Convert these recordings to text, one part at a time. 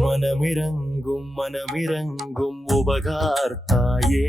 മനമിറങ്ങും മനമിറങ്ങും ഉപകാർത്തായേ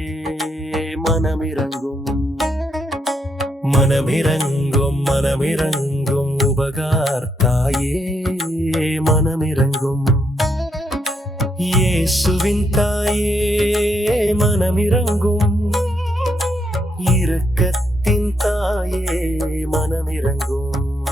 മനമിറങ്ങും மனமிறங்கும் மனமிறங்கும் உபகார்த்தாயே மனமிறங்கும். இயேசுவின் தாயே மனமிறங்கும். இரக்கத்தின் தாயே மனமிறங்கும்.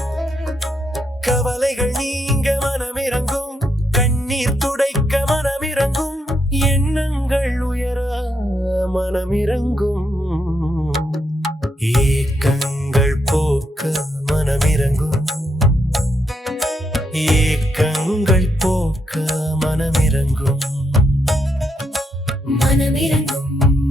கவலைகள் நீங்க மனமிறங்கும்.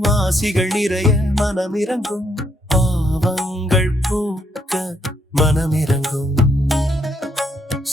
ஆசிகள் நிறைய மனமிறங்கும் பாவங்கள் பூக்க மனமிறங்கும்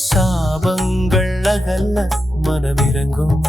சாபங்கள் அகல்ல மனமிறங்கும்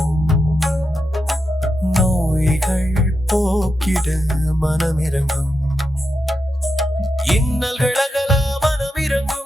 நோய்கள் போக்கிட மனமிறங்கும் இன்னல்கள் அகல மனமிரங்கும்.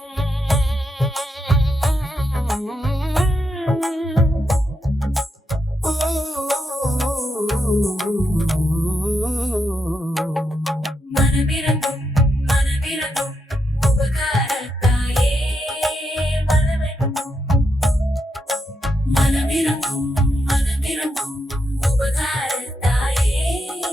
Ooh.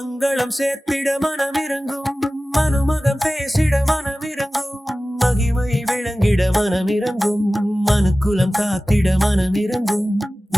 மங்களம் சேர்த்திட மனம் இறங்கும் மனுமகம் பேசிட மனம் இறங்கும் மகிமை விளங்கிட மனம் இறங்கும் மனுக்குலம் காத்திட மனம் இறங்கும்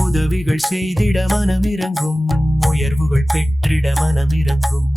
உதவிகள் செய்திட மனம் இறங்கும் உயர்வுகள் பெற்றிட மனம் இறங்கும்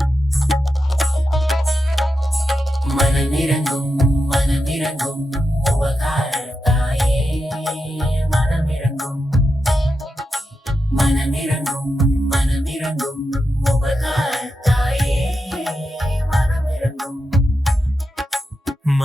மனம் இறங்கும் மனம் இறங்கும்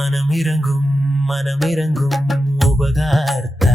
மனம் இறங்கும் மனம் இறங்கும் உபகார்த்த.